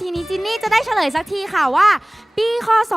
ทีนี้จินนี่จะได้เฉลยสักทีค่ะว่า ปีคศ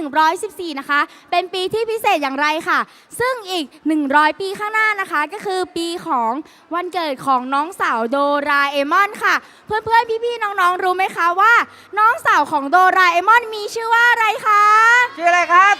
2114 นะคะ เป็นปีที่พิเศษอย่างไรค่ะ ซึ่งอีก 100 ปีข้างหน้านะคะ ก็คือปีของวันเกิดของน้องสาวโดราเอมอนค่ะ เพื่อนๆ พี่ๆ น้องๆ รู้ไหมคะว่า น้องสาวของโดราเอมอนมีชื่อว่าอะไรคะ ชื่ออะไรครับ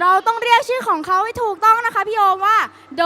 เราต้องเรียกชื่อของเขาให้ถูกต้องนะคะพี่โอมว่า โด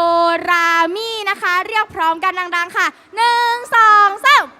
รามีนะคะ เรียกพร้อมกันดังๆ ค่ะหนึ่งสองสาม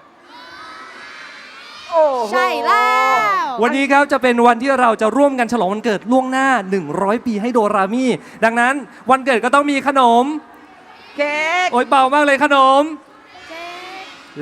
โอ้โหใช่แล้ว วันนี้ครับจะเป็นวันที่เราจะร่วมกันฉลองวันเกิดล่วงหน้า 100 ปีให้โดรามีดังนั้นวันเกิดก็ต้องมีขนม เค้กโอ้ยเบามากเลยขนม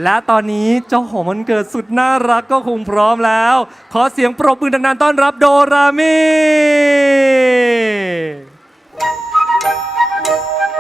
และตอนนี้เจ้าของวันเกิดสุดน่ารักก็คงพร้อมแล้ว ขอเสียงปรบมือดังๆต้อนรับโดรามี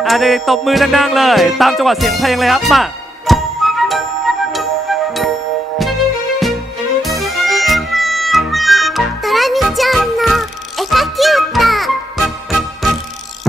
อะเด็กๆตบมือดังๆเลย ตามจังหวะเสียงเพลงเลยครับมา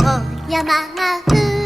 歌お山が二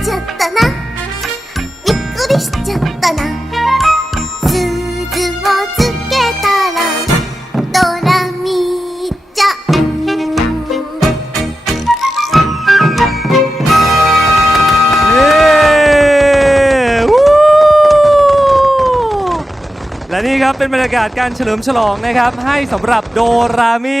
นี่ครับเป็นบรรยากาศการเฉลิมฉลองนะครับ ให้สำหรับโดรามี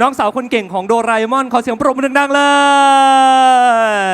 น้องสาวคนเก่งของโดราเอมอนขอเสียงปรบมือดังๆเล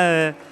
ย